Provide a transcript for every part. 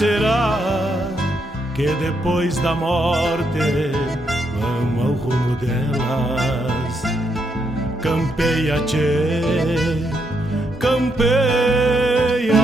Será que depois da morte vamos ao rumo delas? Campeia, tchê, campeia.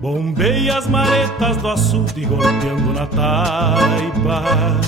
Bombei as maretas do açude golpeando na taipa.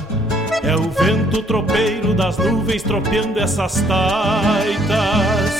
É o vento tropeiro das nuvens tropeando essas taitas.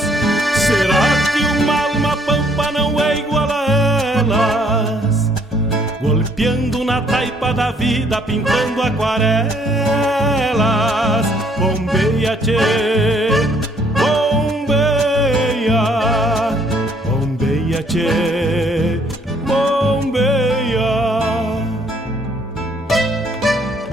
Será que uma não é igual a elas? Golpeando na taipa da vida, pintando aquarelas. Bombeia, tchê, bombeia, bombeia, tchê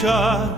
ficha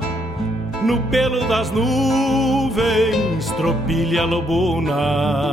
no pelo das nuvens, tropilha lobuna.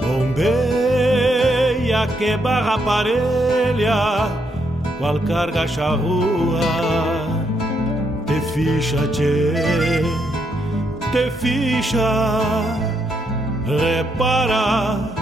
Bombeia que barra parelha, qual carga charrua. Te ficha, tchê, te ficha, repara.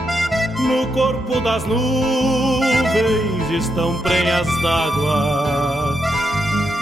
No corpo das nuvens estão prenhas d'água.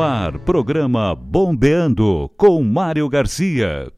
Ar, programa Bombeando com Mário Garcia.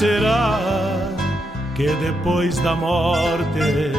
Será que depois da morte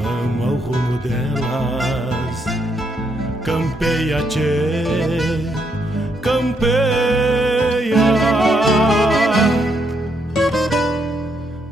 vamos ao rumo delas? Campeia, tchê, campeia.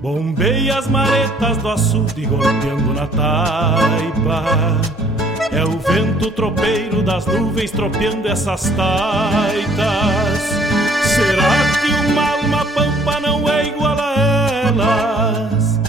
Bombeia as maretas do açude golpeando na taipa. É o vento tropeiro das nuvens tropeando essas taitas. Será que uma alma pampa não é igual a elas?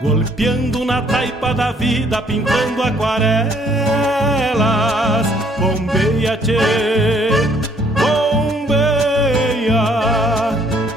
Golpeando na taipa da vida pintando aquarelas. Bombeia, tchê, bombeia,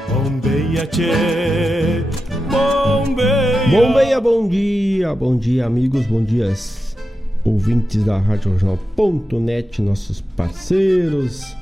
bombeia, tchê, bombeia. Bombeia, bom dia, bom dia, amigos, bom dias, ouvintes da Rádio Regional.net, nossos parceiros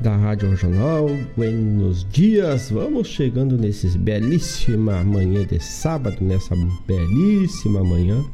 da Rádio Regional. Buenos dias, vamos chegando nesses belíssima manhã de sábado, nessa belíssima manhã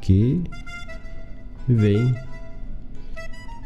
que vem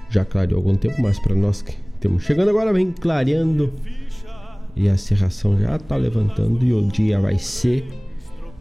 já clareou algum tempo, mas para nós que estamos chegando agora vem clareando e a serração já está levantando e o dia vai ser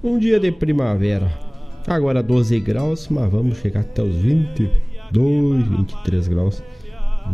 um dia de primavera. Agora 12 graus, mas vamos chegar até os 22, 23 graus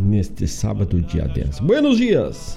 neste sábado, dia 10. Buenos dias!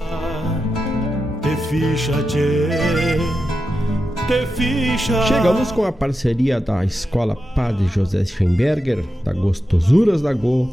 Chegamos com a parceria da Escola Padre José Schemberger, da Gostosuras da Go,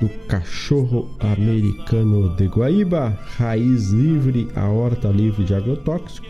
do Cachorro Americano de Guaíba, Raiz Livre, a Horta Livre de Agrotóxico,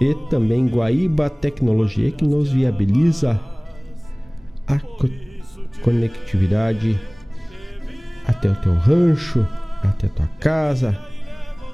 e também Guaíba Tecnologia, que nos viabiliza a conectividade até o teu rancho, até tua casa,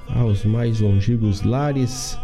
aos mais longínquos lares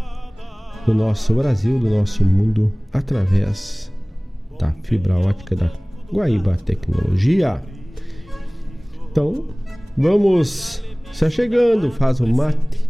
do nosso Brasil, do nosso mundo, através da fibra ótica da Guaíba Tecnologia. Então, vamos se chegando, faz o mate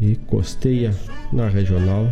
e costeia na regional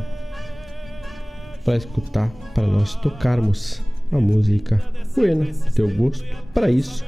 para escutar, para nós tocarmos a música buena, teu gosto. Para isso,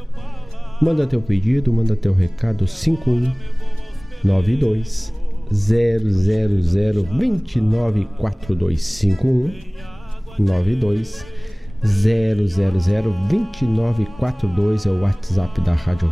Manda teu pedido, manda teu recado 5192 000 294251 92 000 2942 é o WhatsApp da Rádio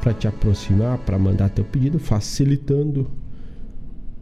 para te aproximar, para mandar teu pedido, facilitando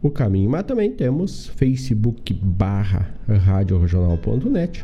o caminho. Mas também temos Facebook barra Rádio Regional.net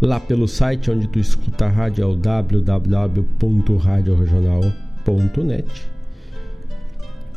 lá pelo site onde tu escuta a rádio é o www.radioregional.net.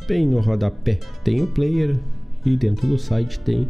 Bem no rodapé tem o player e dentro do site tem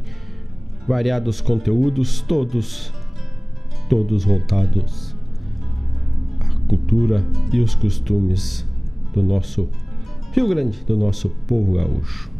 variados conteúdos, todos todos voltados à cultura e os costumes do nosso Rio Grande, do nosso povo gaúcho.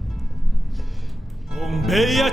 Bombeia,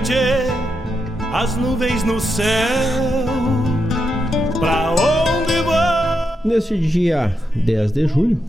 as nuvens no céu Pra onde vai? Neste dia 10 de julho,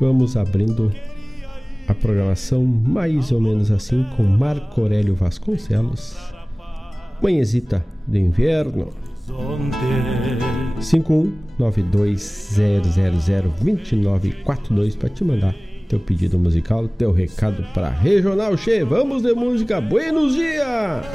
vamos abrindo a programação mais ou menos assim com Marco Aurélio Vasconcelos. Manhezita de inverno. 51920002942 para te mandar teu pedido musical, teu recado para Regional Che. Vamos de música. Buenos dias!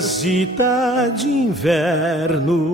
Manhãzita de inverno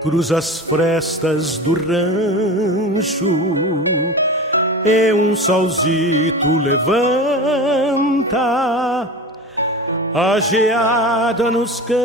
cruza as frestas do rancho e um solzito levanta a geada nos campos.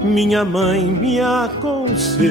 Minha mãe me aconselha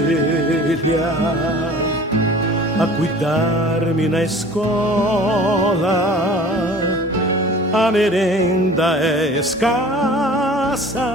a cuidar-me na escola. A merenda é escassa,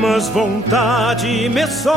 mas vontade me sobra.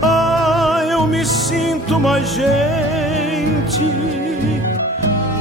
Ah, eu me sinto mais gente,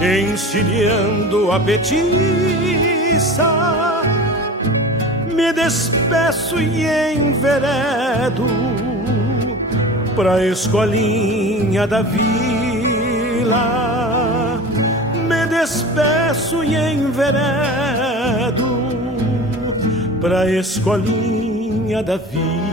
encilhando a petiça me despeço e enveredo pra escolinha da vila. Me despeço e enveredo pra escolinha da vila.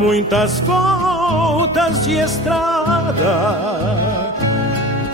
Muitas voltas de estrada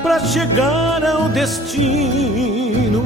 para chegar ao destino.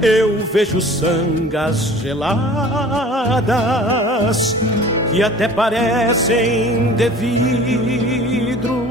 Eu vejo sangas geladas que até parecem de vidro.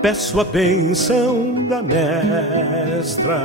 Peço a benção da mestra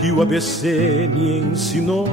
que o ABC me ensinou.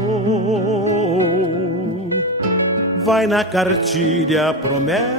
Vai na cartilha a promessa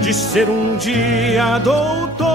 de ser um dia doutor.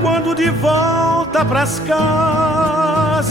Quando de volta pras casas,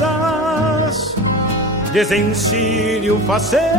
desencilho faceiro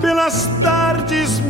pelas tardes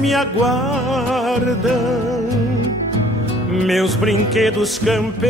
me aguardam meus brinquedos campeiros.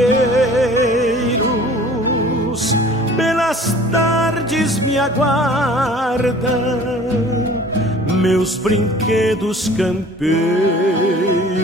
Pelas tardes me aguardam meus brinquedos campeiros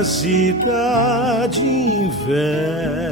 manhãzita de inverno.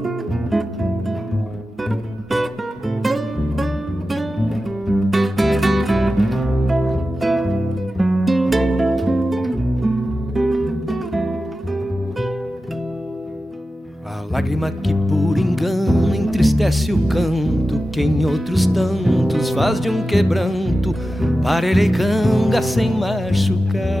De um quebranto parelha e canga sem machucar.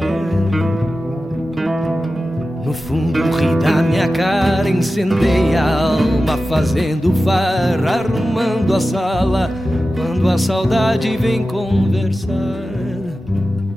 No fundo ri da minha cara, incendeia a alma, fazendo farra, arrumando a sala, quando a saudade vem conversar.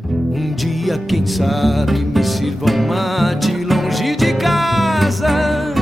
Um dia, quem sabe, me sirva um mate longe de casa,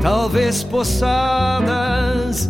talvez poçadas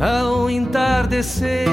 ao entardecer,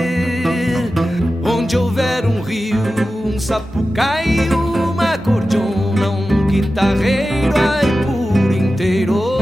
onde houver um rio, um sapucaí, uma cordiona, um guitarreiro, ai por inteiro,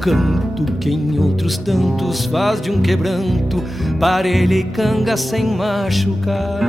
canto que em outros tantos faz de um quebranto parelha e canga sem machucar.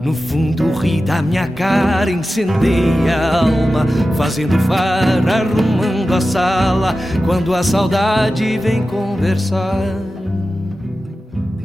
No fundo ri da minha cara, incendeia a alma, fazendo farra, arrumando a sala, quando a saudade vem conversar.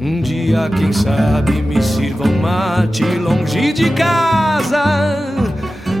Um dia, quem sabe, me sirva um mate longe de casa,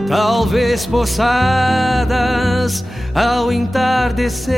talvez poçadas ao entardecer,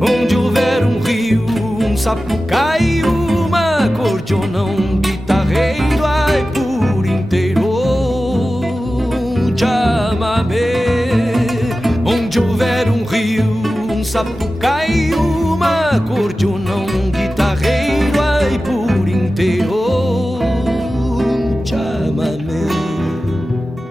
onde houver um rio, um sapucaí, uma cordiona, um guitarreiro,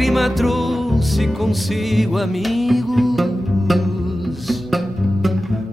rima trouxe consigo amigos,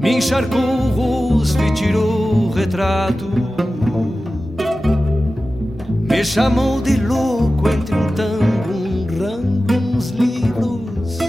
me encharcou o rosto e tirou o retrato. Me chamou de louco entre um tango, um rango, uns livros.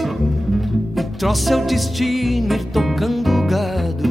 O troço é o destino ir tocando gado,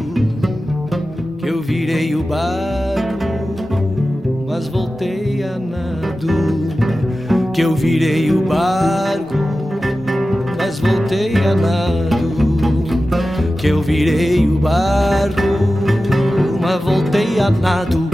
que eu virei o barco, mas voltei a nado. Virei o barco, mas voltei a nado. Que eu virei o barco, mas voltei a nado.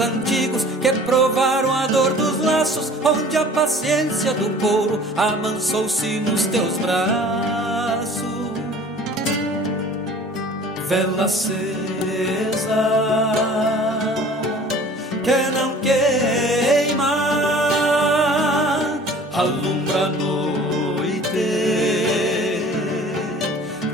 Antigos que provaram a dor dos laços, onde a paciência do couro amansou-se nos teus braços. Vela acesa que não queima, alumbra a noite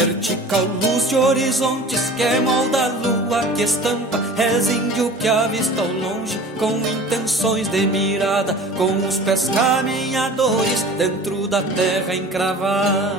Vertical luz de horizontes que molda a lua que estampa. És índio que avista ao longe com intenções de mirada, com os pés caminhadores dentro da terra encravada.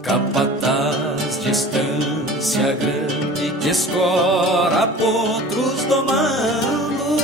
Capataz, distância grande que escora potros domando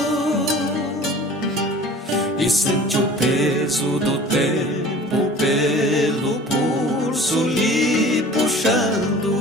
e sente o peso do tempo pelo pulso lhe puxando.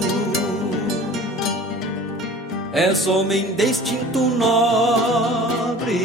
És homem de instinto nobre,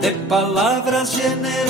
de palavras generosas,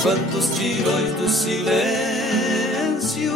quantos tirões do silêncio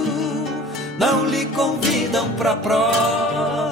não lhe convidam pra prosa.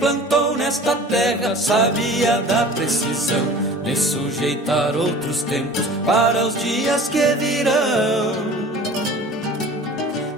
Plantou nesta terra sabia da precisão de sujeitar outros tempos para os dias que virão.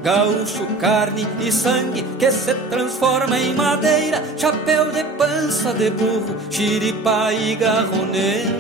Gaúcho, carne e sangue que se transforma em madeira, chapéu de pança de burro, xiripá e garroneira.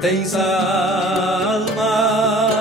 Tens a alma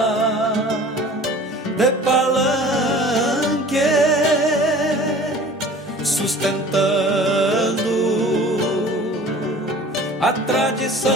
tradição,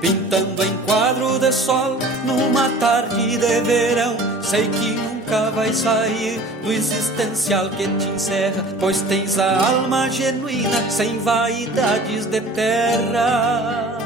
pintando em quadro de sol numa tarde de verão. Sei que nunca vai sair do existencial que te encerra, pois tens a alma genuína, sem vaidades de terra.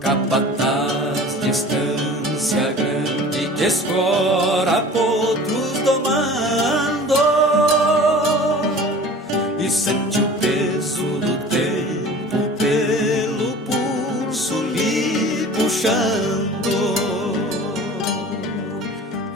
Capataz, distância grande escora potros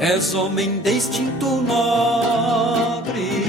És homem de instinto nobre,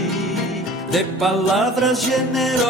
de palavras generosas,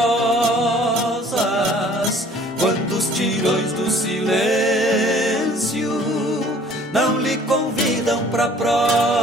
quando os tirões do silêncio não lhe convidam pra prosa.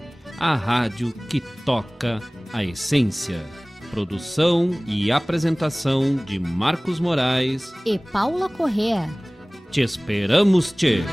a rádio que toca a essência. Produção e apresentação de Marcos Moraes e Paula Correa. Te esperamos, Tchê!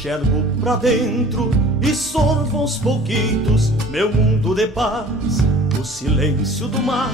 Enxergo pra dentro e sorvo aos pouquitos meu mundo de paz. O silêncio do mate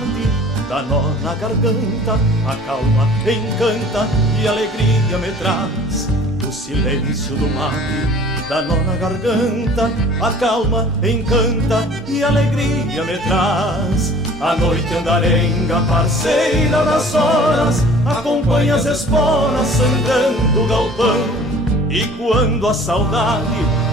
dá nó na garganta, a calma encanta e alegria me traz. O silêncio do mate dá nó na garganta, a calma encanta e alegria me traz. A noite andarenga, parceira das horas, acompanha as esporas sangrando o galpão e quando a saudade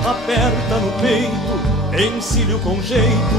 aperta no peito, encilho com jeito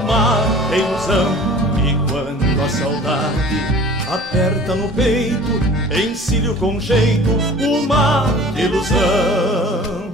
uma ilusão. E quando a saudade aperta no peito, encilho com jeito uma ilusão.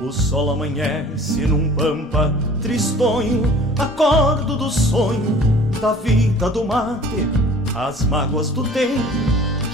O sol amanhece num pampa tristonho, acordo do sonho da vida do mate, as mágoas do tempo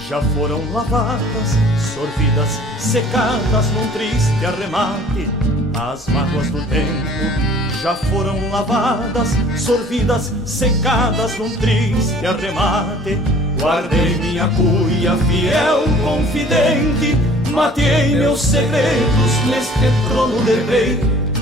já foram lavadas, sorvidas, secadas num triste arremate. As mágoas do tempo já foram lavadas, sorvidas, secadas num triste arremate. Guardei minha cuia, fiel confidente, matei meus segredos neste trono de rei.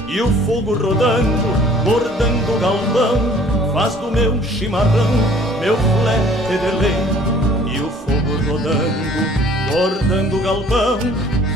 E o fogo rodando, bordando o galvão, faz do meu chimarrão meu flete de lei rodando, bordando galpão,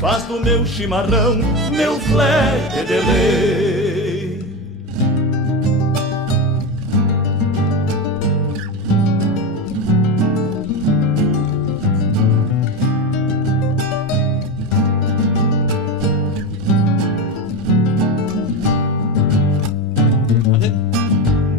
faz do meu chimarrão meu flete de lei.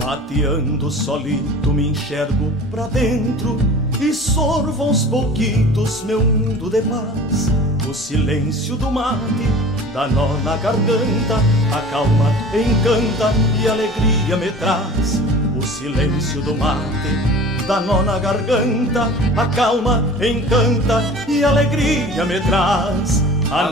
Mateando solito me enxergo pra dentro e sorvo aos pouquitos meu mundo de paz. O silêncio do mate dá nó na garganta, a calma encanta e alegria me traz. O silêncio do mate dá nó na garganta, a calma encanta e alegria me traz. A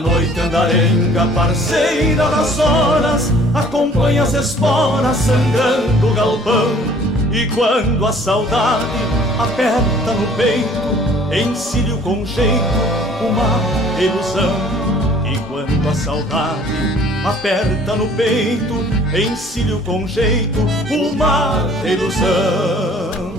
noite andarenga, parceira das horas, acompanha as esporas sangrando o galpão e quando a saudade aperta no peito, encilho com jeito uma ilusão. E quando a saudade aperta no peito, encilho com jeito uma ilusão.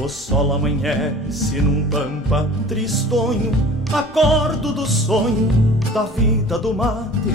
O sol amanhece num pampa tristonho, acordo do sonho da vida do mate,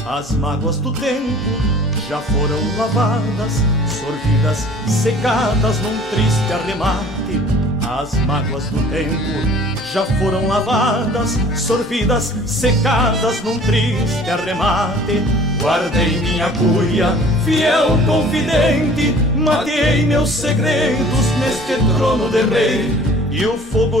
as mágoas do tempo já foram lavadas, sorvidas, secadas num triste arremate. As mágoas do tempo já foram lavadas, sorvidas, secadas num triste arremate. Guardei minha cuia, fiel confidente, matei meus segredos neste trono de rei. E o fogo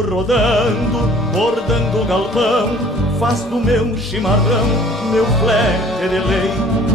rodando, bordando o galpão, faz do meu chimarrão meu flete de lei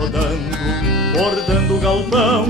rodando, bordando galpão,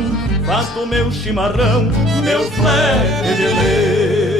faz do meu chimarrão meu flete de lei.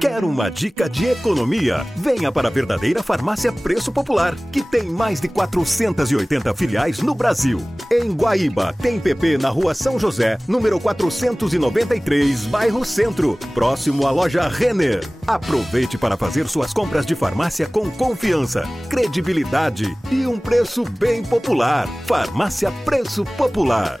Uma dica de economia? Venha para a verdadeira farmácia Preço Popular, que tem mais de 480 filiais no Brasil. Em Guaíba, tem PP na rua São José, número 493, bairro Centro, próximo à loja Renner. Aproveite para fazer suas compras de farmácia com confiança, credibilidade e um preço bem popular. Farmácia Preço Popular.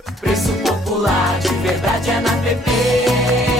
Preço Popular, de verdade é na PP.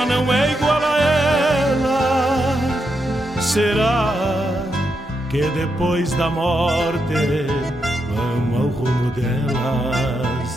Não é igual a ela? Será que depois da morte vamos ao rumo delas?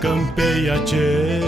Campeia, tchê,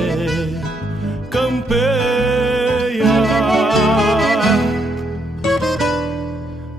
campeia.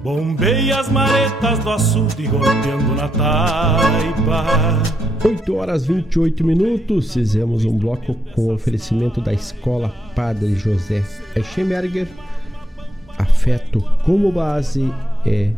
Bombeia as maretas do açude golpeando na taipa 8 horas 28 minutos, fizemos um bloco com oferecimento da Escola Padre José Eschenberger. Afeto como base é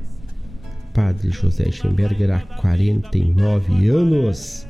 Padre José Eschenberger há 49 anos.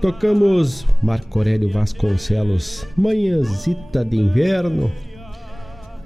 Tocamos Marco Aurélio Vasconcelos, Manhãzita de Inverno.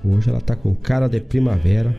Hoje ela tá com cara de primavera,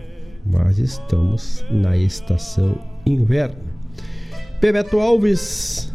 mas estamos na estação inverno. Bebeto Alves,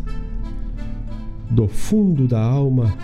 do fundo da alma,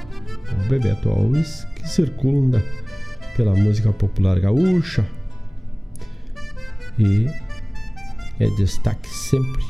o Bebeto Alves, que circunda pela música popular gaúcha. E é destaque sempre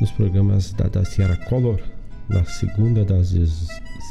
nos programas da, da Sierra Color, na segunda das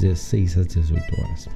16 às 18 horas.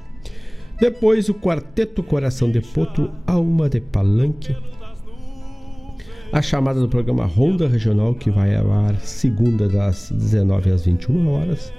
Depois o Quarteto Coração de Potro, Alma de Palanque, a chamada do programa Ronda Regional, que vai ao ar segunda das 19 às 21 horas,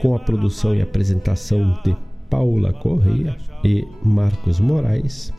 com a produção e apresentação de Paula Correia e Marcos Moraes.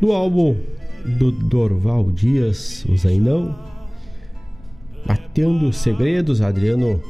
No álbum do Dorval Dias, o Zainão, Batendo Segredos, Adriano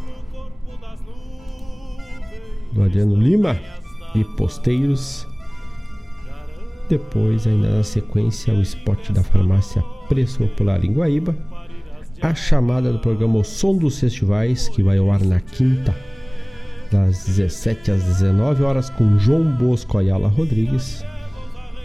do Adriano Lima e Posteiros. Depois, ainda na sequência, o spot da farmácia Preço Popular em Guaíba. A chamada do programa O Som dos Festivais, que vai ao ar na quinta das 17 às 19 horas com João Bosco Ayala Rodrigues.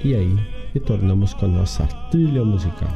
E aí, retornamos com a nossa trilha musical.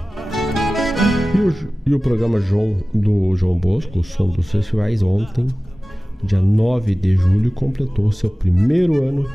E o, e o programa João, do João Bosco, o Som dos Festivais, ontem, dia 9 de julho, completou seu primeiro ano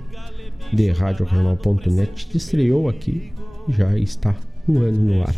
de RadioJornal.net, estreou aqui já está um ano no ar.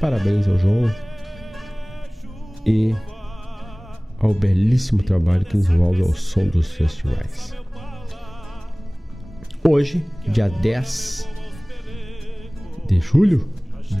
Parabéns ao João e ao belíssimo trabalho que desenvolve ao som dos festivais. Hoje, dia 10 de julho,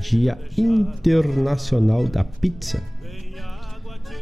Dia Internacional da Pizza.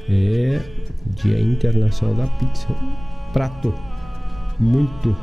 É Dia Internacional da Pizza. Prato muito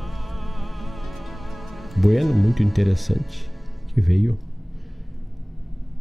bueno, muito interessante, que veio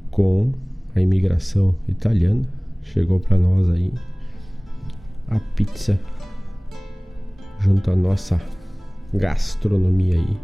com a imigração italiana. Chegou para nós aí a pizza junto à nossa gastronomia aí.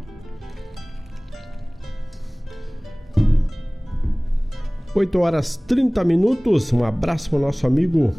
Oito horas 30 minutos. Um abraço para o nosso amigo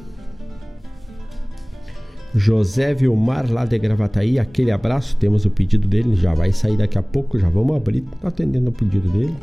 José Vilmar lá de Gravataí. Aquele abraço. Temos o pedido dele. Já vai sair daqui a pouco. Já vamos abrir. Tá atendendo o pedido dele.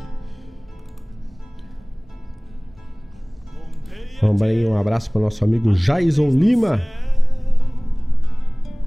Também um abraço para o nosso amigo Jaison Lima.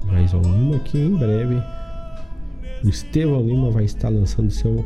Jaison Lima que em breve o Estevão Lima vai estar lançando seu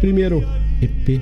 primeiro EP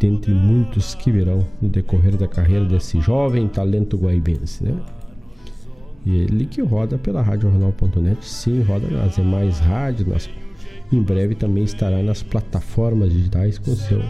dentre muitos que virão no decorrer da carreira desse jovem talento guaibense, né? E ele que roda pela RadioJornal.net, sim, roda nas demais rádios, nas... em breve também estará nas plataformas digitais com seu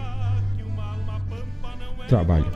trabalho.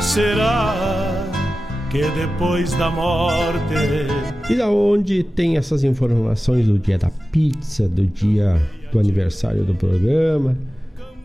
Será que depois da morte. E da onde tem essas informações do dia da pizza, do dia do aniversário do programa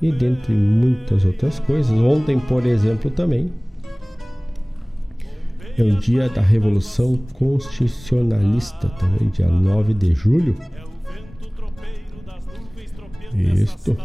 e dentre muitas outras coisas. Ontem, por exemplo, também é o dia da Revolução Constitucionalista, também dia 9 de julho. Isto.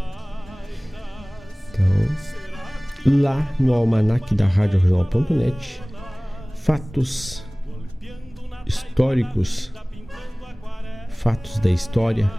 Então, lá no almanac da RadioJornal.net, fatos históricos, fatos da história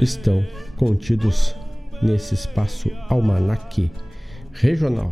estão contidos nesse espaço almanac regional.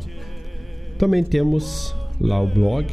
Também temos lá o blog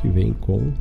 que vem com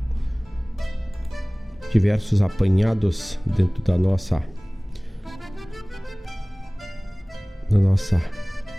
diversos apanhados dentro da nossa da nossa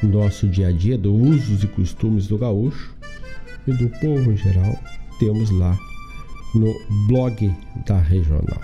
nosso dia a dia, dos usos e costumes do gaúcho e do povo em geral, temos lá no blog da regional.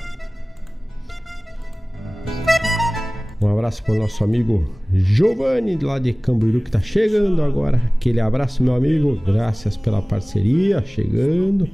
Um abraço para o nosso amigo Giovanni lá de Camboriú que está chegando agora. Aquele abraço, meu amigo. Graças pela parceria. Chegando.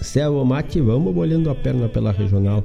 Selva Mate, vamos bolhando a perna pela regional.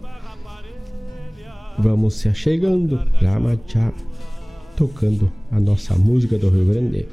Vamos se achegando. Já tocando a nossa música do Rio Grande.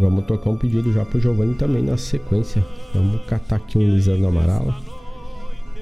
Vamos tocar um pedido já pro Giovanni também na sequência. Vamos catar aqui um Lisandro Amaral.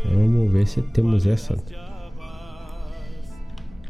Vamos ver se temos essa.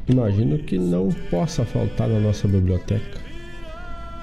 Imagino que não possa faltar na nossa biblioteca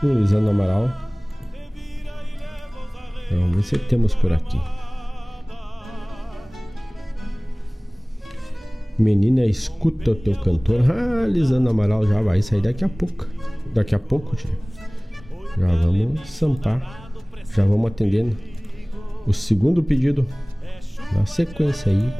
um Lisandro Amaral. Vamos ver se temos por aqui. Menina, escuta o teu cantor. Ah, Lisandro Amaral já vai sair daqui a pouco. Daqui a pouco, tio. Já vamos sampar, já vamos atendendo o segundo pedido na sequência aí,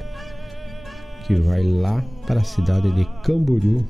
que vai lá para a cidade de Camboriú,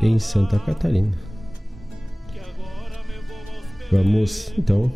em Santa Catarina. Vamos então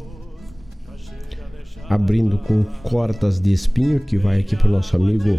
abrindo com cortas de espinho que vai aqui para o nosso amigo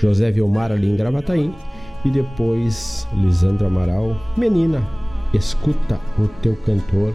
José Vilmar ali em Gravataí e depois Lisandro Amaral, Menina, escuta o teu cantor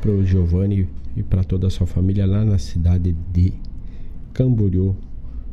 para o Giovanni e para toda a sua família lá na cidade de Camboriú,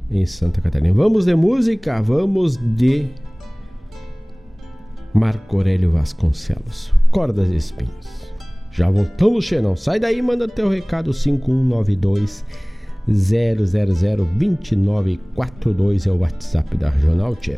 em Santa Catarina. Vamos de música, vamos de Marco Aurélio Vasconcelos, Cordas e Espinhos. Já voltamos, Xenão. Sai daí, manda teu recado 5192 000 2942 é o WhatsApp da Regional Tchê.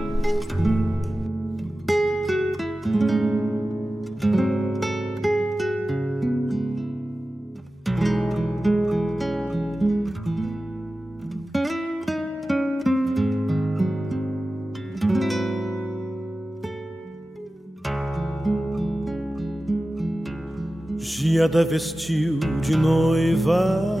Giada vestiu de noiva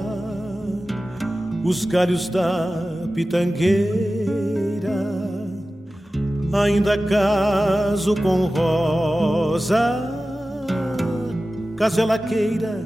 os galhos da pitangueira. Ainda caso com rosa, caso ela queira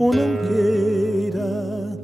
ou não queira,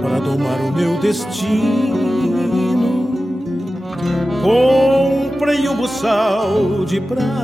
para domar o meu destino. Com nenhum buçal de prata,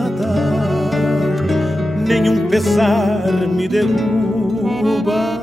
nenhum pesar me derruba,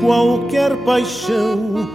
qualquer paixão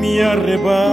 me arrebata.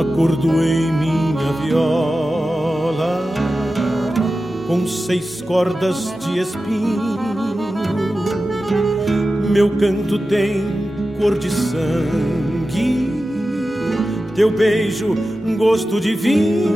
Acordo em minha viola com seis cordas de espinho. Meu canto tem cor de sangue, teu beijo gosto de vinho.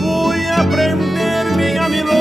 Fui aprender minha milonga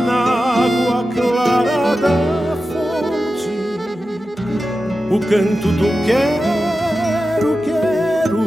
na água clara da fonte, o canto do quero, quero,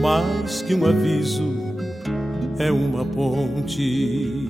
mais que um aviso é uma ponte.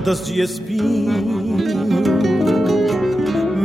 Cordas de espinho.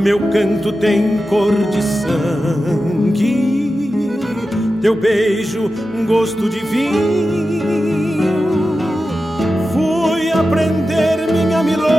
Meu canto tem cor de sangue, teu beijo gosto de vinho. Fui aprender minha milonga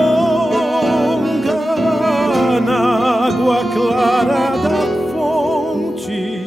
na água clara da fonte,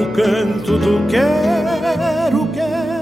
o canto do quero, quero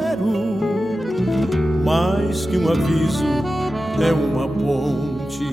mais que um aviso é uma ponte.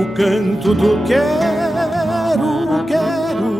O canto do quero, quero,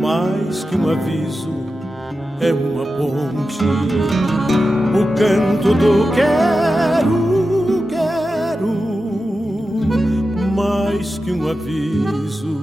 mais que um aviso é uma ponte. O canto do quero, quero, mais que um aviso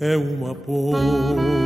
é uma ponte.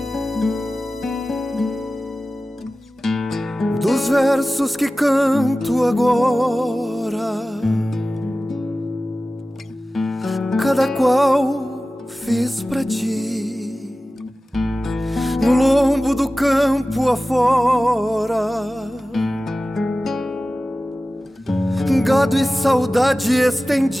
Saudade estendi,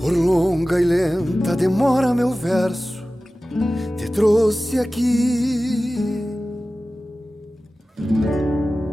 por longa e lenta demora meu verso, te trouxe aqui.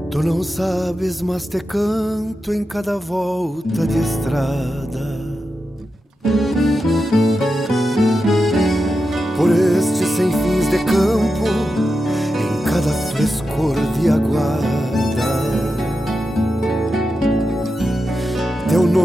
Tu não sabes, mas te canto em cada volta de estrada.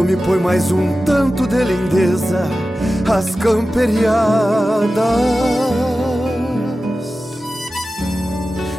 Nome põe mais um tanto de lindeza às camperiadas.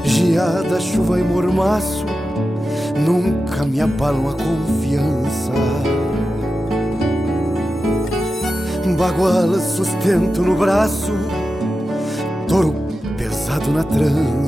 Geada, chuva e mormaço nunca me abalam a confiança. Baguala, sustento no braço, touro pesado na trança.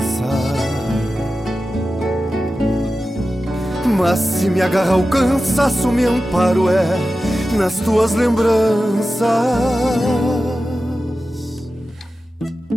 Mas se me agarra o cansaço, me amparo é nas tuas lembranças.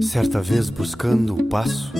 Certa vez buscando o passo,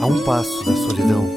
a um passo da solidão,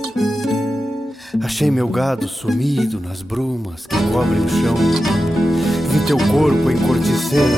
achei meu gado sumido nas brumas que cobrem o chão. Vi teu corpo em corticeira,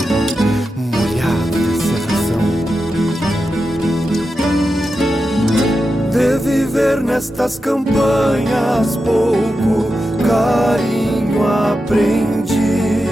nestas campanhas pouco carinho aprendi.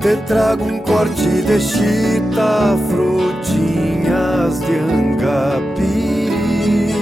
Te trago um corte de chita, frutinhas de angapiri,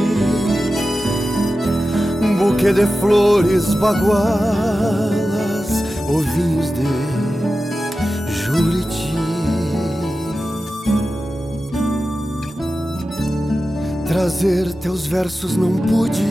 um buquê de flores bagualas, ovinhos de Trazer teus versos não pude,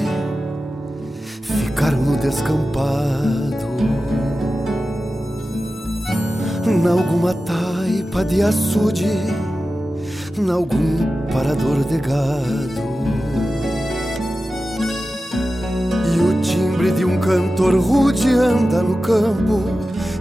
ficaram no descampado. Nalguma taipa de açude, nalgum parador de gado. E o timbre de um cantor rude anda no campo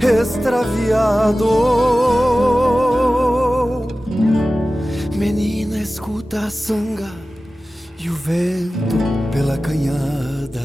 extraviado. Menina, escuta a sanga e o vento pela canhada.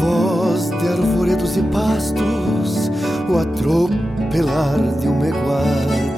Voz de arvoredos e pastos, o atropelar de uma iguada.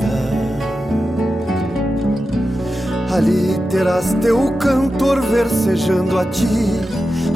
Ali terás teu cantor versejando a ti,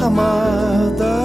amada.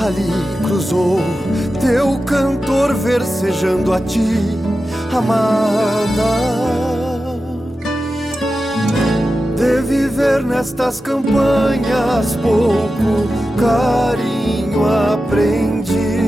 Ali cruzou teu cantor versejando a ti, amada. De viver nestas campanhas pouco carinho aprendi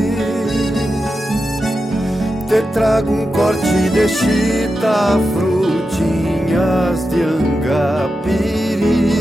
te trago um corte de chita, frutinhas de angapiri,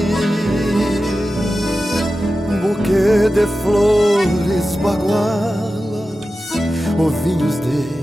buquê de flores bagualas, ovinhos de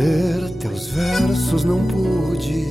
Trazer teus versos não pude,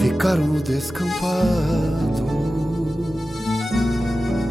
ficaram no descampado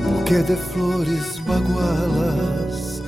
buquê de flores bagualas,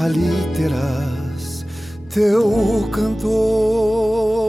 ali terás teu cantor.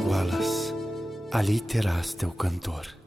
Flores bagualas, ali terás teu cantor.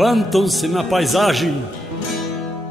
Levantam-se na paisagem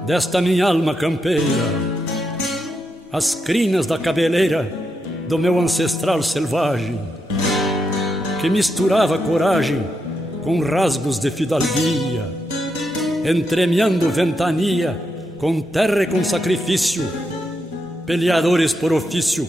desta minha alma campeira, as crinas da cabeleira do meu ancestral selvagem, que misturava coragem com rasgos de fidalguia, entremeando ventania com terra e com sacrifício, peleadores por ofício,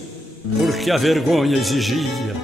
porque a vergonha exigia.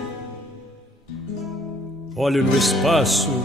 Olho no espaço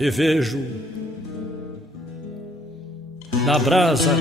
e vejo na brasa,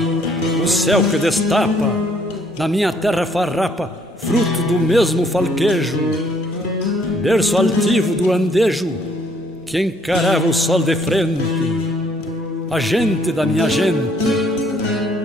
o céu que destapa, na minha terra farrapa, fruto do mesmo falquejo, berço altivo do andejo que encarava o sol de frente, a gente da minha gente,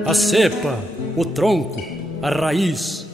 a cepa, o tronco, a raiz,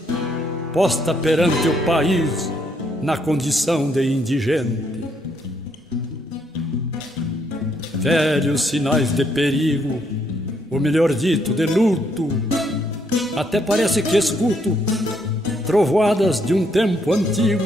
posta perante o país na condição de indigente. Velhos sinais de perigo o melhor dito, de luto. Até parece que escuto trovoadas de um tempo antigo,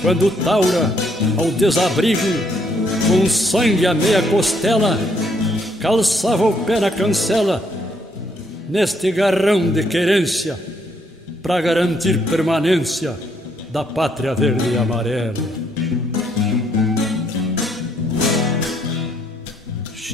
quando Taura, ao desabrigo, com sangue a meia costela, calçava o pé na cancela, neste garrão de querência, para garantir permanência da pátria verde e amarela.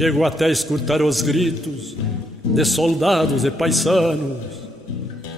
Chego até a escutar os gritos de soldados e paisanos,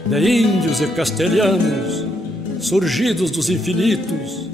de índios e castelhanos, surgidos dos infinitos,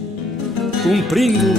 cumprindo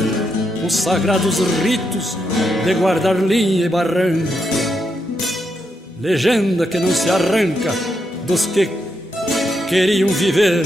os sagrados ritos de guardar linha e barranco. Legenda que não se arranca dos que queriam viver,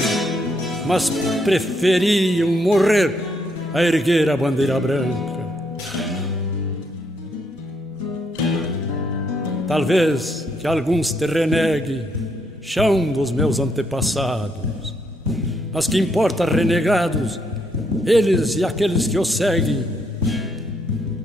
mas preferiam morrer a erguer a bandeira branca. Talvez que alguns te renegue, chão dos meus antepassados. Mas que importa renegados, eles e aqueles que os seguem,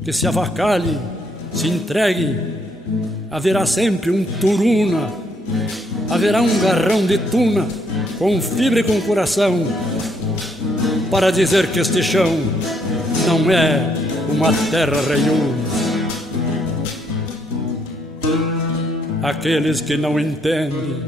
que se avacalhem, se entreguem, haverá sempre um turuna, haverá um garrão de tuna, com fibra e com coração, para dizer que este chão não é uma terra reiúna. Aqueles que não entendem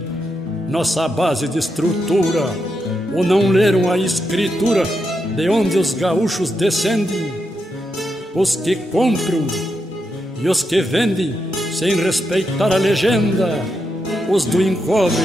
nossa base de estrutura ou não leram a escritura de onde os gaúchos descendem, os que compram e os que vendem sem respeitar a legenda, os do encobre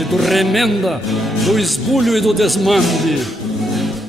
e do remenda, do esbulho e do desmande,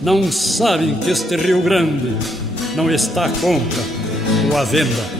não sabem que este Rio Grande não está à compra ou à venda.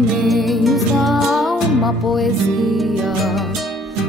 caminhos da alma poesia.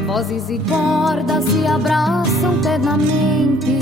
Vozes e cordas se abraçam ternamente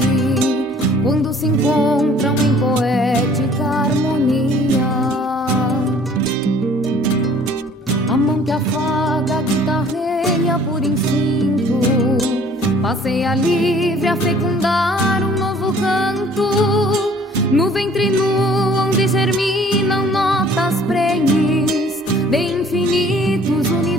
quando se encontram em poética harmonia. A mão que afaga, guitarreia por instinto, passeia livre a fecundar um novo canto no ventre nu onde germina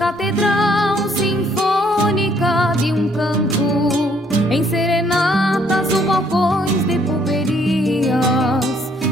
catedral sinfônica de um canto, em serenatas ou balcões de pulperias,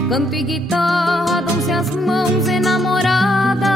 canto e guitarra dão-se as mãos enamoradas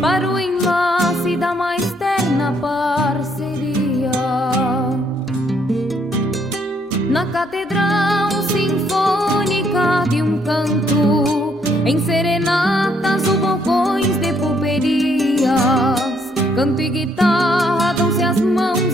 para o enlace da mais terna parceria. Na catedral sinfônica de um canto, em serenatas Canto e guitarra dão-se as mãos.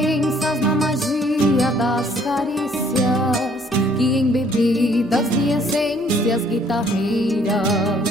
crenças na magia das carícias que embebidas de essências guitarreiras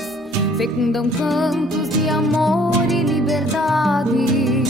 fecundam cantos de amor e liberdade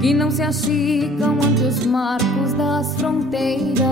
que não se achicam ante os marcos das fronteiras.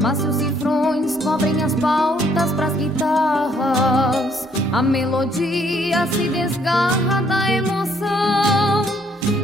Mas se os cifrões cobrem as pautas pras guitarras, a melodia se desgarra da emoção.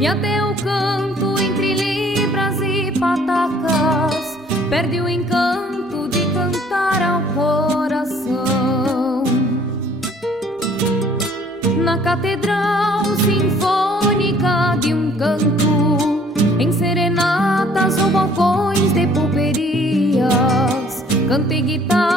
E até o canto entre libras e patacas perde o encanto de cantar ao coração. Na catedral sinfônica de um canto, em serenatas ou balcões de pouperias, cantei guitarra.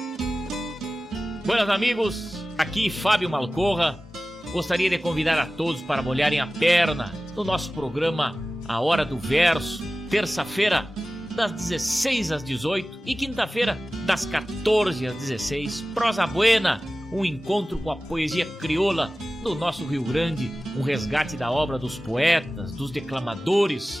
amigos, aqui Fábio Malcorra. Gostaria de convidar a todos para molharem a perna no nosso programa A Hora do Verso, terça-feira, das 16 às 18 e quinta-feira, das 14 às 16. Prosa Buena, um encontro com a poesia crioula do nosso Rio Grande, um resgate da obra dos poetas, dos declamadores,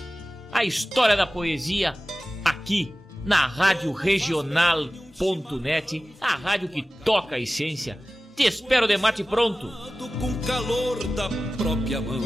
a história da poesia aqui na Rádio Regional Regional.net, a rádio que toca a essência. Te espero de mate pronto. Com calor da própria mão,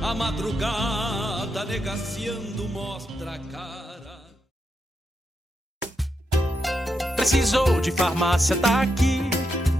a madrugada negaciando mostra a cara. Precisou de farmácia, tá aqui.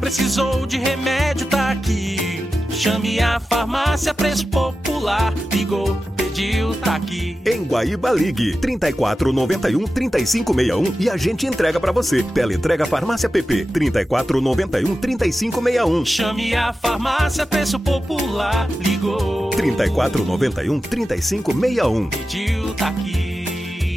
Precisou de remédio, tá aqui. Chame a farmácia Preço Popular. Ligou, pediu, tá aqui. Em Guaíba Ligue 34 91 3561 e a gente entrega pra você. Teleentrega Farmácia PP 34 91 3561. Chame a farmácia Preço Popular. Ligou, 34 91 3561. pediu, tá aqui.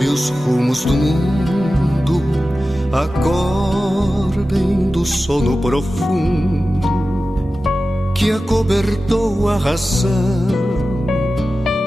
Sabe os rumos do mundo, acordem do sono profundo que acobertou a razão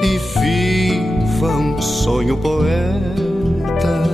e viva um sonho poeta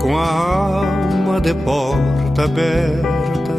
com a alma de porta aberta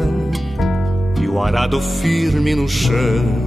e o arado firme no chão.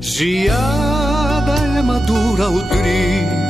Geada é madura o trigo,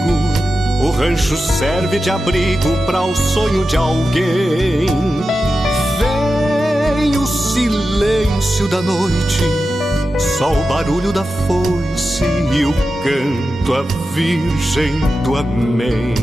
o rancho serve de abrigo para o sonho de alguém. Vem o silêncio da noite, só o barulho da foice e o canto à virgem do amém.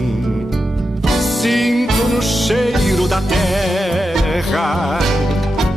Sinto no cheiro da terra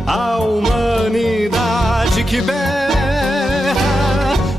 a humanidade que berra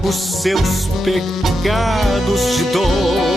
os seus pecados de dor,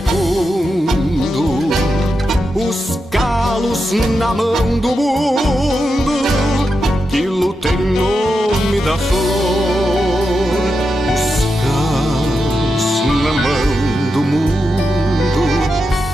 fecundo, os calos na mão do mundo que luta em nome da flor, os calos na mão do mundo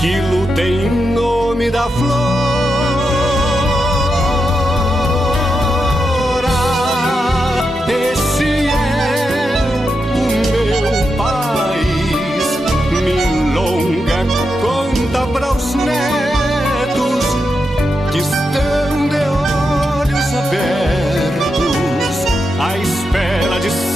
que luta em nome da flor.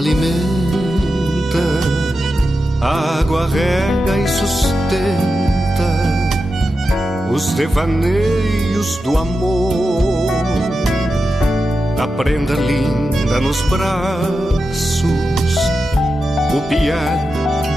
Alimenta, a água rega e sustenta os devaneios do amor. A prenda linda nos braços, o piar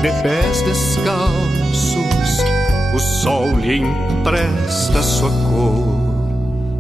de pés descalços, o sol lhe empresta sua cor.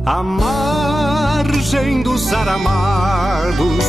A margem dos aramados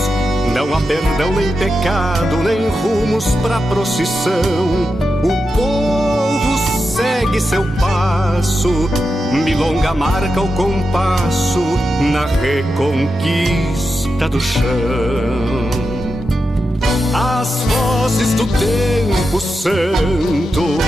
não há perdão nem pecado, nem rumos pra procissão. O povo segue seu passo, milonga marca o compasso na reconquista do chão. As vozes do tempo santo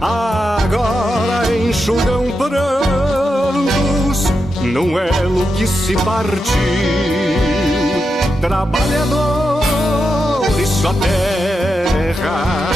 agora enxugam prantos num elo que se partiu. Trabalhadores, sua terra,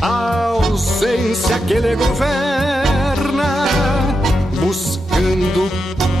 a ausência que lhe governa, buscando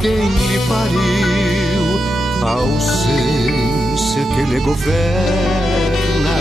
quem lhe pariu, a ausência que lhe governa,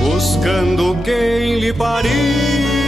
buscando quem lhe pariu.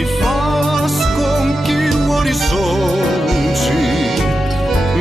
E faz com que o horizonte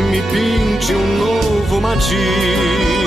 me pinte um novo matiz.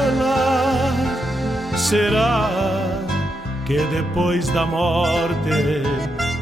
Será que depois da morte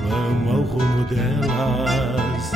vão ao rumo delas?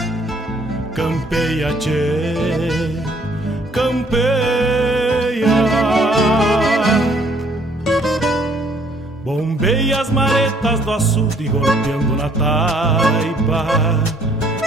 Campeia, tchê, campeia. Bombeia as maretas do açude golpeando na taipa.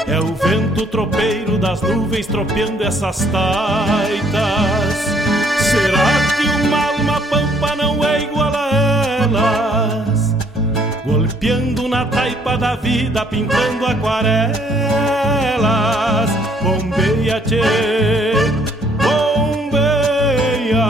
É o vento tropeiro das nuvens tropeando essas taitas. Será que uma alma pampa elas? Golpeando na taipa da vida, pintando aquarelas. Bombeia, tchê, bombeia,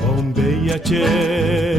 bombeia, tchê,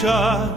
ficha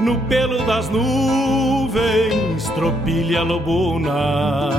no pelo das nuvens, tropilha lobuna.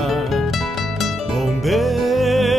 Bombeia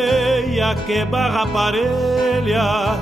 que barra parelha,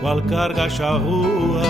qual carga charrua.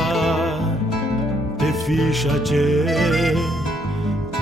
Te ficha, tchê,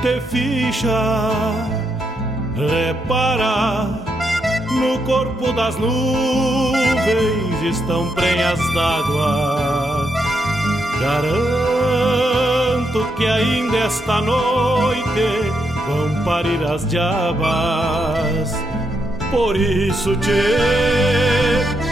te ficha, repara. No corpo das nuvens estão prenhas d'água Garanto que ainda esta noite vão parir as diabas. Por isso te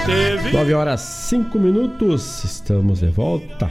teve. 9 horas 5 minutos, estamos de volta.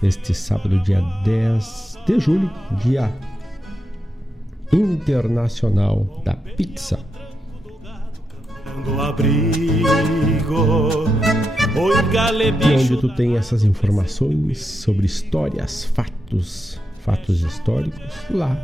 Este sábado, dia 10 de julho, dia internacional da pizza. Abrigo, e onde tu tem essas informações sobre histórias, fatos, fatos históricos, lá.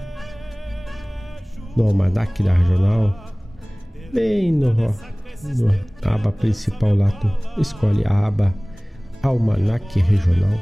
No Almanac da Regional, bem no na aba principal lá, tu escolhe a aba Almanac Regional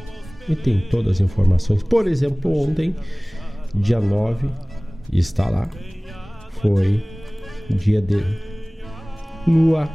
e tem todas as informações. Por exemplo, ontem, dia 9, está lá, foi dia de lua,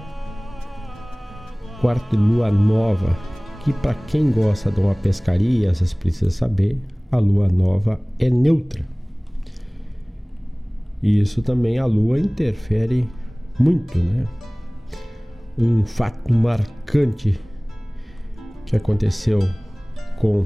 quarto de lua nova, que para quem gosta de uma pescaria, vocês precisam saber, a lua nova é neutra. E isso também a lua interfere muito, né? Um fato marcante que aconteceu com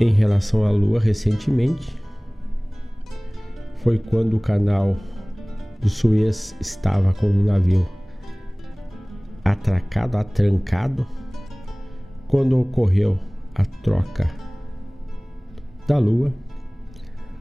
em relação à lua recentemente foi quando o canal do Suez estava com um navio atracado, atrancado, quando ocorreu a troca da lua,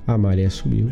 a maré subiu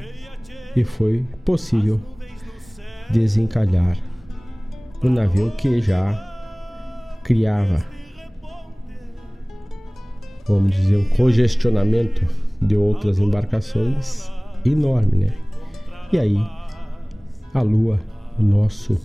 e foi possível desencalhar o navio que já criava, vamos dizer, um congestionamento de outras embarcações enorme, né? E aí, a Lua, o nosso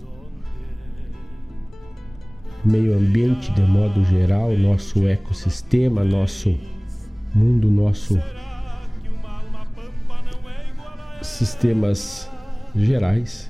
meio ambiente de modo geral, nosso ecossistema, nosso mundo, nosso sistemas gerais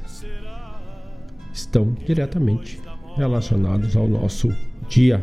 estão diretamente relacionados ao nosso dia,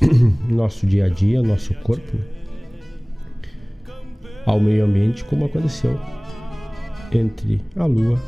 nosso dia a dia, nosso corpo, ao meio ambiente, como aconteceu entre a lua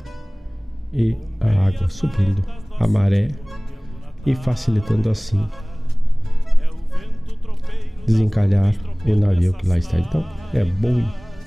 e a água, subindo a maré e facilitando assim desencalhar o navio que lá está. Então é bom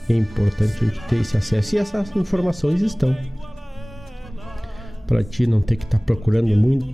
e é importante a gente ter esse acesso. E essas informações estão. Para ti não ter que estar tá procurando muito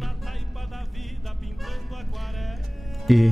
e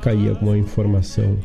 cair alguma informação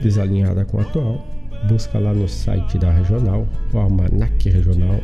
desalinhada com a atual, busca lá no site da regional, o Almanac Regional.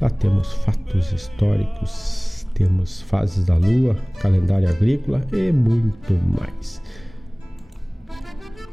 Lá temos fatos históricos, temos fases da lua, calendário agrícola e muito mais.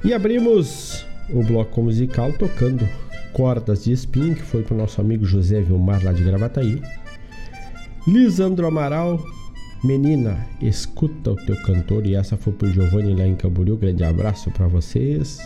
E abrimos o bloco musical tocando Cordas de Espinho, que foi para o nosso amigo José Vilmar lá de Gravataí. Lisandro Amaral, Menina, escuta o teu cantor. E essa foi pro Giovanni lá em Camboriú. Grande abraço para vocês.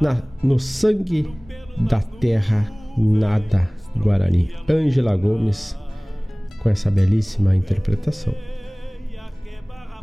Na, no sangue da terra, nada Guarani. Ângela Gomes, com essa belíssima interpretação.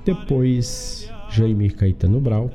Depois, Jaime Caetano Brau,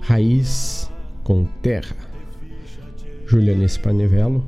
Raiz com Terra. Juliana Spanevello,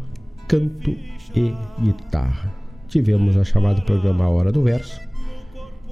Canto e Guitarra. Tivemos a chamada programa Hora do Verso,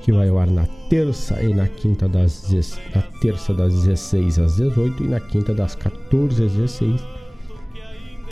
que vai ao ar na terça e na quinta das na terça das 16 às 18 e na quinta das 14 às 16,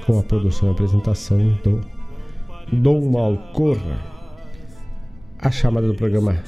com a produção e apresentação do Dom Malcorra. A chamada do programa,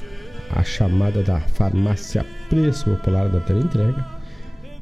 a chamada da farmácia Preço Popular da Teleentrega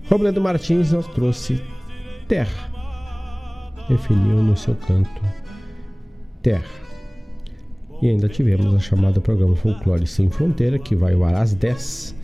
Robledo Martins nos trouxe Terra. Definiu no seu canto Terra. E ainda tivemos a chamada programa Folclore Sem Fronteira, que vai ao ar às 10,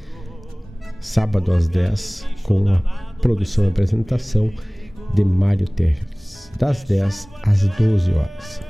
sábado às 10, com a produção e apresentação de Mário Terres, das 10 às 12 horas.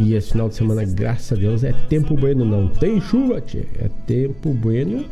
E esse final de semana, graças a Deus, é tempo bueno. Não tem chuva, tchê. É tempo bueno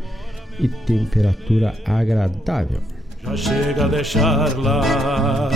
e temperatura agradável. Já chega a deixar lá.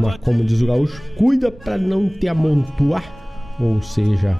Mas como diz o gaúcho, cuida para não te amontoar. Ou seja,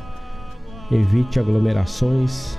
evite aglomerações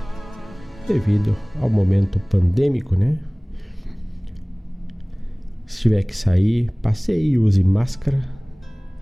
devido ao momento pandêmico, né? Se tiver que sair, passeie, use máscara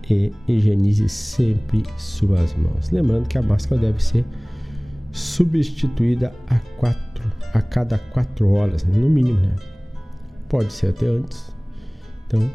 e higienize sempre suas mãos. Lembrando que a máscara deve ser substituída a, quatro, a cada quatro horas, né? no mínimo, né? Pode ser até antes. Então,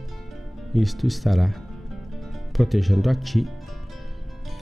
isto estará protegendo a ti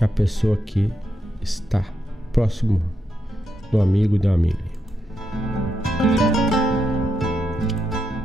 e a pessoa que está próximo do amigo da amiga.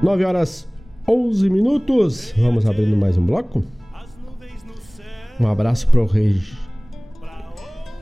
9 horas 11 minutos. Vamos abrindo mais um bloco. Um abraço pro Regi.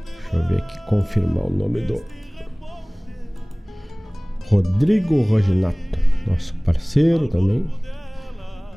Deixa eu ver aqui, confirmar o nome do Rodrigo Roginato. nosso parceiro também,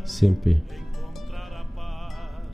sempre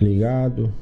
ligado,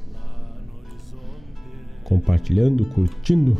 compartilhando, curtindo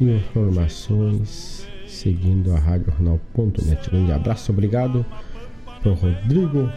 informações, seguindo a Rádio Jornal.net. Grande abraço, obrigado pro Rodrigo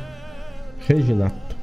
Reginato.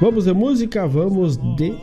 Vamos de música, vamos de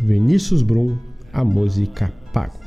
Vinícius Brum, a música Pago.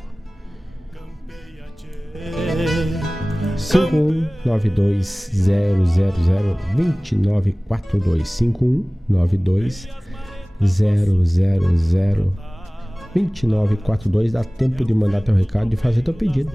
5192002942 5192002942 dá tempo de mandar teu recado e fazer teu pedido.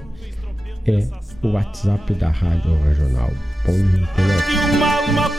É o WhatsApp da Rádio Regional. Uma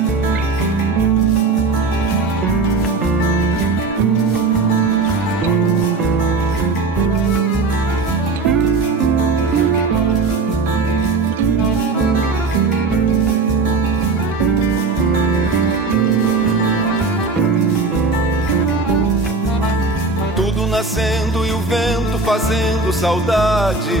nascendo e o vento fazendo saudade.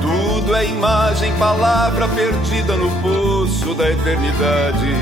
Tudo é imagem, palavra perdida no poço da eternidade.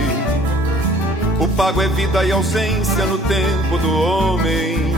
O pago é vida e ausência no tempo do homem.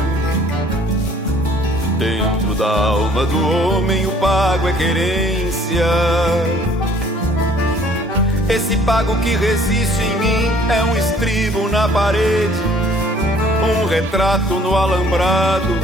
Dentro da alma do homem, o pago é querência. Esse pago que resiste em mim é um estribo na parede um retrato no alambrado,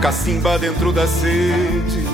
cacimba dentro da sede.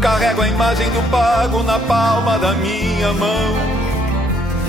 Carrego a imagem do pago na palma da minha mão,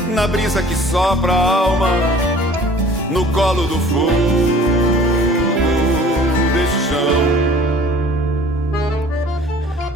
na brisa que sopra a alma, no colo do fogo desse chão.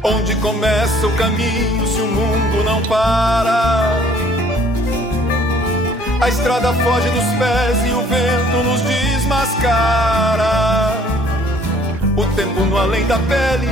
Onde começa o caminho se o mundo não para? A estrada foge dos pés e o vento nos desmascara. O tempo no além da pele,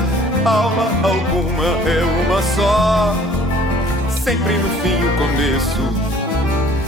alma alguma é uma só. Sempre no fim o começo,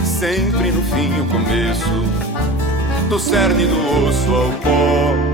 sempre no fim o começo. Do cerne do osso ao pó.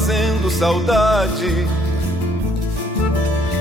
Fazendo saudade.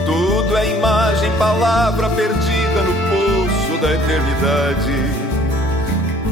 Tudo é imagem, palavra perdida no poço da eternidade.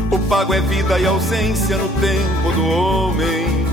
O pago é vida e ausência no tempo do homem.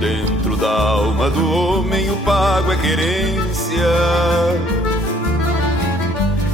Dentro da alma do homem, o pago é querência.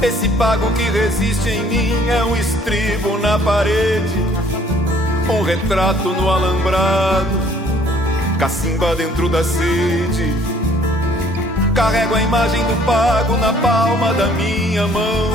Esse pago que resiste em mim é um estribo na parede, um retrato no alambrado cacimba dentro da sede. Carrego a imagem do pago na palma da minha mão,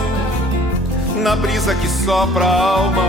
na brisa que sopra a alma,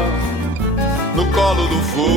no colo do fogo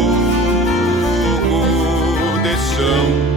desse chão.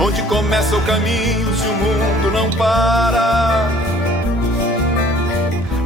Onde começa o caminho se o mundo não para?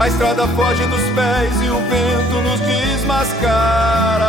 A estrada foge dos pés e o vento nos desmascara.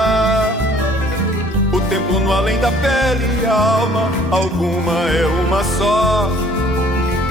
O tempo no além da pele, a alma alguma é uma só.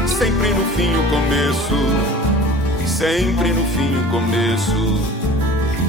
Sempre no fim o começo, sempre no fim o começo.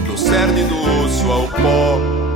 Do cerne do osso ao pó.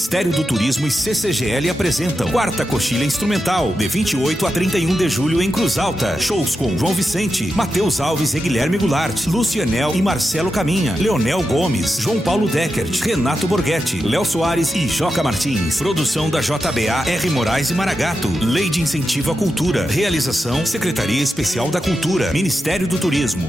Ministério do Turismo e CCGL apresentam Quarta Coxilha Instrumental, de 28 a 31 de julho em Cruz Alta. Shows com João Vicente, Matheus Alves e Guilherme Goulart, Lucianel e Marcelo Caminha, Leonel Gomes, João Paulo Deckert, Renato Borghetti, Léo Soares e Joca Martins. Produção da JBA R. Moraes e Maragato. Lei de Incentivo à Cultura. Realização Secretaria Especial da Cultura. Ministério do Turismo.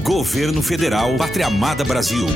Governo Federal. Pátria Amada Brasil.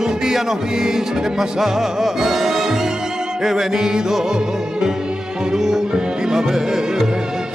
Un día nos viste pasar. He venido por última vez,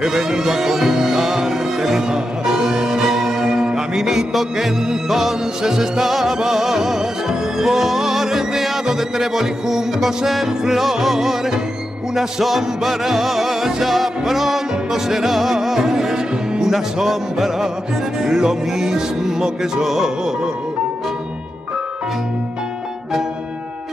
he venido a contarte mi mal. Caminito que entonces estabas bordeado de trébol y juncos en flor, una sombra ya pronto serás, una sombra lo mismo que yo.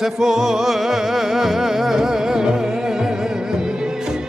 Se fue,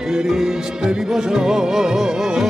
triste vivo yo,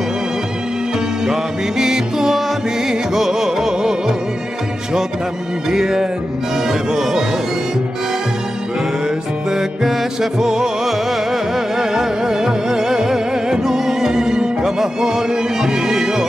caminito amigo, yo también me voy. Desde que se fue, nunca más volvió.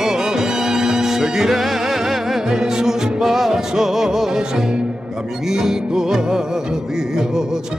Seguiré sus pasos, caminito adiós.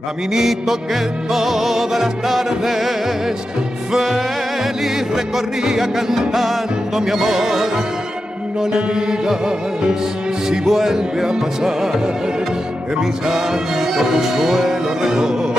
Caminito que todas las tardes feliz recorría cantando mi amor no le digas si vuelve a pasar de mi santo tu suelo regó.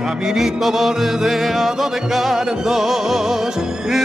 Caminito bordeado de cardos,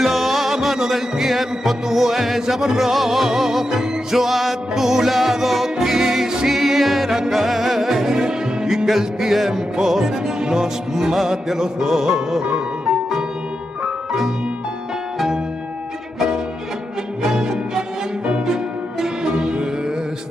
la mano del tiempo tu huella borró. Yo a tu lado quisiera caer y que el tiempo nos mate a los dos.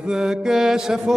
desde que se fue.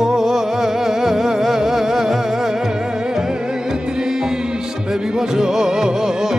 Triste vivo yo,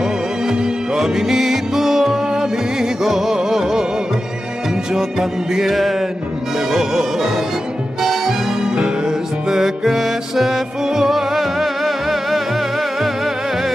caminito amigo, yo también me voy. Que se fue,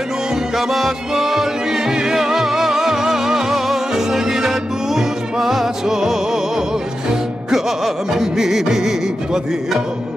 nunca más volvió. Seguiré tus pasos caminito adiós.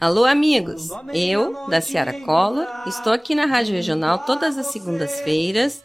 Alô, amigos! Eu, da Ciara Cola, estou aqui na Rádio Regional todas as segundas-feiras,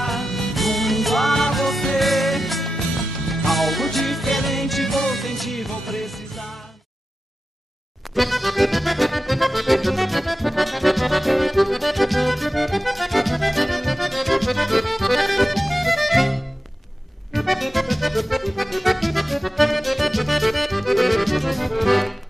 Algo diferente vou sentir, vou precisar.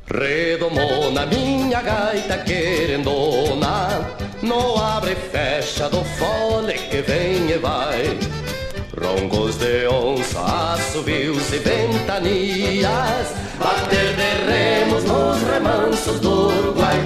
Redomou na minha gaita querendona No abre e fecha do fole que vem e vai Roncos de onça, assobios e ventanias Bater de remos nos remansos do Uruguai.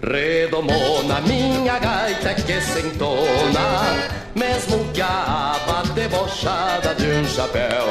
Redomou na minha gaita que sentona Mesmo que a aba debochada de um chapéu.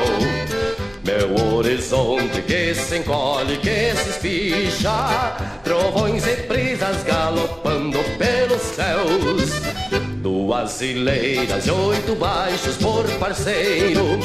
Meu horizonte que se encolhe, que se espicha Trovões e brisas galopando pelos céus Duas hileiras e oito baixos por parceiro.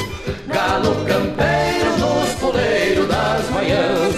Galo campeiro nos puleiros das manhãs.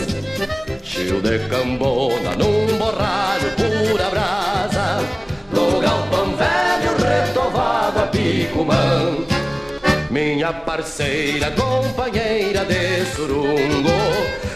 Chio de cambona num borralho pura brasa. No galpão velho retovado a picumã minha parceira, companheira de surungo.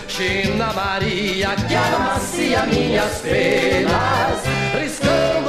China Maria, que amacia minhas penas. Riscando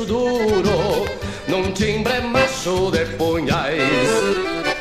queixo duro Num timbre macho de punhais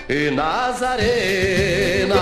e nas arenas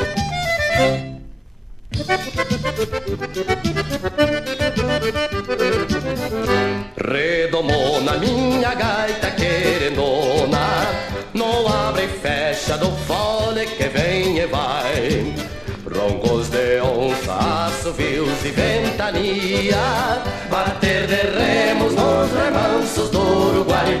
Maria, bater de remos nos remansos do Uruguai.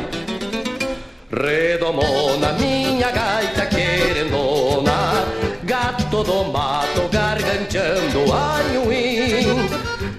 Redomou na minha gaita querendona, gato do mato garganteando anhuim.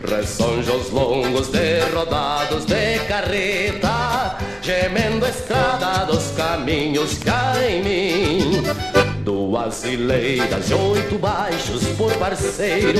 Ressonjos longos de rodados de carreta, gemendo estrada dos caminhos cá em mim. Duas fileiras de oito baixos por parceiro,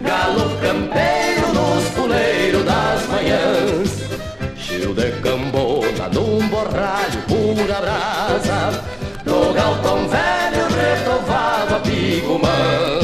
galo campeiro nos puleiros das manhãs. Cheio de cambona num borralho pura brasa, no galpão velho retovado a pigumã.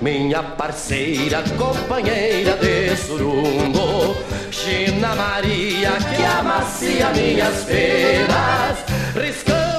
Minha parceira, companheira de surungo China Maria que amacia minhas penas Riscando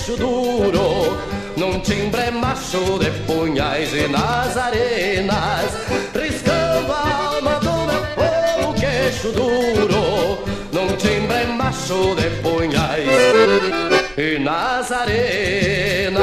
queixo duro Num timbre macho de punhais e nas arenas Riscando a alma do meu povo queixo duro Num timbre macho de punhais e nas arenas.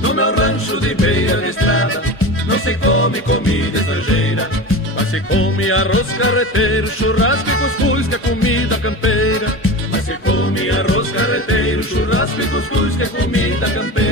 No meu rancho de beira de estrada. Não se come comida estrangeira Mas se come arroz carreteiro Churrasco e cuscuz que é comida campeira. Mas se come arroz carreteiro Churrasco e cuscuz que é comida campeira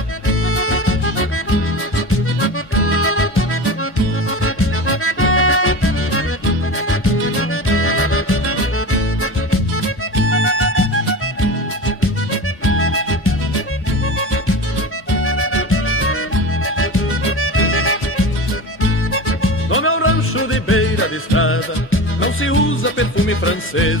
perfume francês.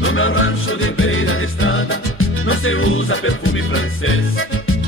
No meu rancho de beira de estrada Não se usa perfume francês.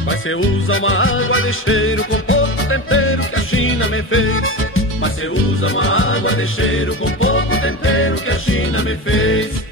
Mas se usa uma água de cheiro Com pouco tempero que a China me fez. Mas se usa uma água de cheiro Com pouco tempero que a China me fez.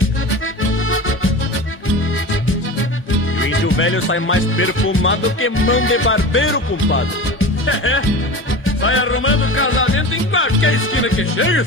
E o índio velho sai mais perfumado que mão de barbeiro, compadre. Sai arrumando casamento em qualquer esquina que chega.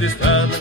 De estrada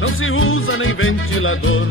Não se usa nem ventilador.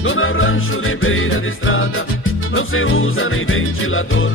No meu rancho de beira de estrada Não se usa nem ventilador.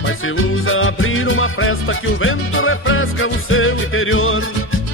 Mas se usa abrir uma fresta Que o vento refresca o seu interior.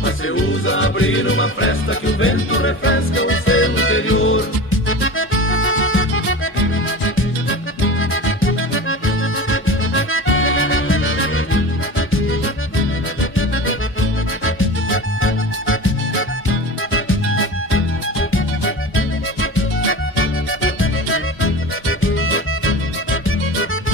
Mas se usa abrir uma fresta Que o vento refresca o seu interior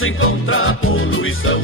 se encontra a poluição.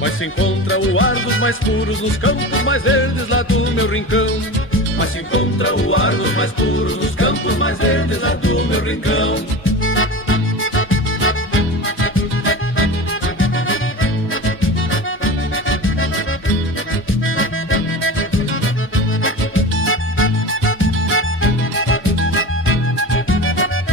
Mas se encontra o ar dos mais puros Nos campos mais verdes lá do meu rincão. Mas se encontra o ar dos mais puros Nos campos mais verdes lá do meu rincão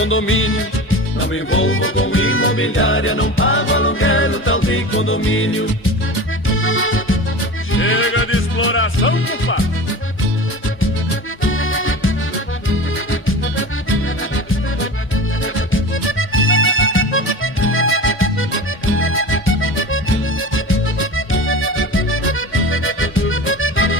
condomínio. Não me envolvo com imobiliária Não pago aluguel tal de condomínio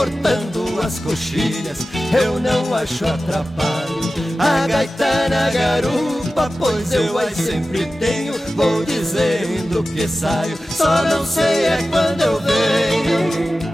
cortando as coxilhas, eu não acho atrapalho. A gaita na garupa, pois eu aí sempre tenho, vou dizendo que saio, só não sei é quando eu venho.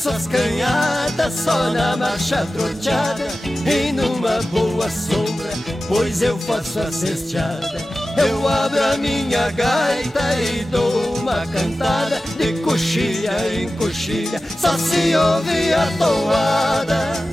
Atravesso as canhadas só na marcha troteada E numa boa sombra, pois eu faço a cesteada. Eu abro a minha gaita e dou uma cantada De coxilha em coxilha, só se ouve a toada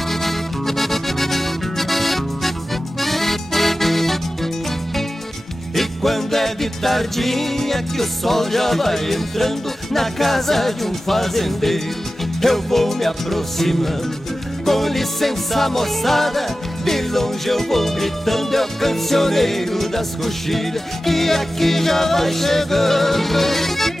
tardinha que o sol já vai entrando na casa de um fazendeiro, eu vou me aproximando. Com licença, moçada, de longe eu vou gritando, é o cancioneiro das coxilhas que aqui já vai chegando.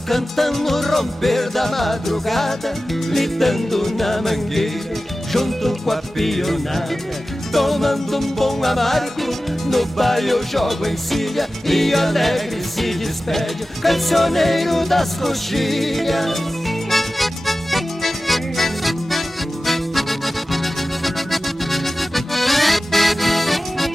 Cantam no romper da madrugada, lidando na mangueira, junto com a pionada, tomando um bom amargo, no baile eu jogo em cilha e alegre se despede, cancioneiro das coxilhas.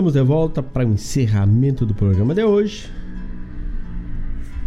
Estamos de volta para o encerramento do programa de hoje.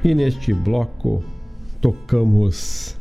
E neste bloco tocamos,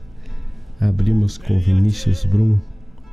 abrimos com Vinícius Brum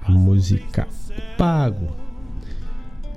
a música Pago.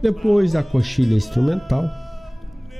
Depois da coxilha instrumental,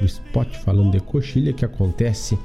o spot falando de coxilha que acontece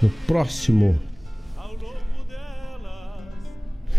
no próximo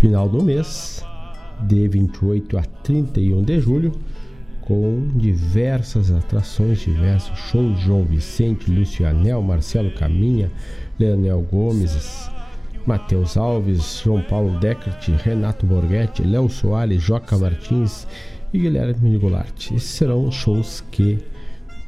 final do mês, de 28 a 31 de julho com diversas atrações, diversos shows João Vicente, Lucianel, Marcelo Caminha, Leonel Gomes, Matheus Alves, João Paulo Deckert, Renato Borghetti, Léo Soares, Joca Martins e Guilherme Goulart. Esses serão shows que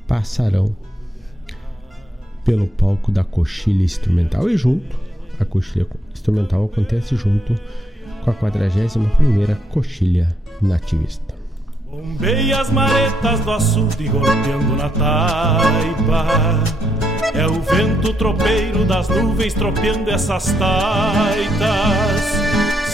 passarão pelo palco da Coxilha Instrumental e junto, a Coxilha Instrumental acontece junto com a 41ª Coxilha Nativista. Bombei as maretas do açude golpeando na taipa É o vento tropeiro das nuvens tropeando essas taitas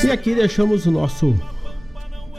E aqui deixamos o nosso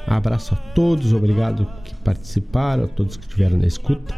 abraço a todos, obrigado que participaram, a todos que estiveram na escuta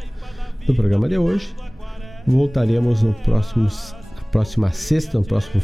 do programa de hoje. Voltaremos no próximo, na próxima sexta, no próximo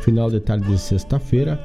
final de tarde de sexta-feira,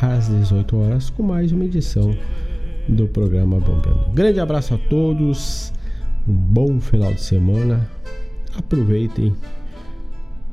às 18 horas, com mais uma edição do programa Bombeando. Grande abraço a todos, um bom final de semana. Aproveitem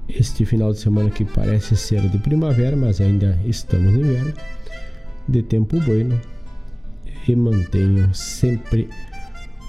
este final de semana que parece ser de primavera, mas ainda estamos no inverno, de tempo bueno e mantenham sempre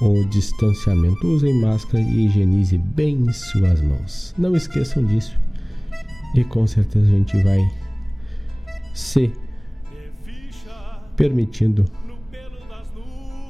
o distanciamento. Usem máscara e higienize bem suas mãos. Não esqueçam disso e com certeza a gente vai se permitindo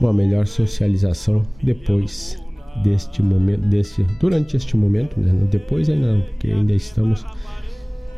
uma melhor socialização depois deste momento, deste, durante este momento, né? depois ainda não, porque ainda estamos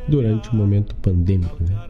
durante o momento pandêmico. Né?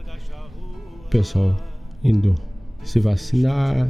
O pessoal indo se vacinar,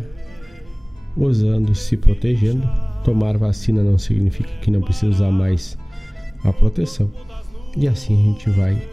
usando, se protegendo. Tomar vacina não significa que não precisa usar mais a proteção. E assim a gente vai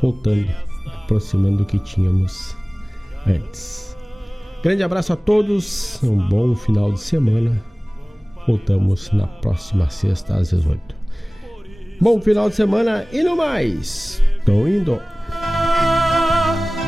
voltando, aproximando do que tínhamos antes. Grande abraço a todos, um bom final de semana. Voltamos na próxima sexta às 18. Bom final de semana e no mais. Tô indo.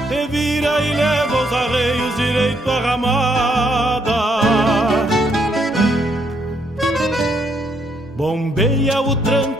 Te vira e leva os arreios direito à ramada. Bombeia o tranco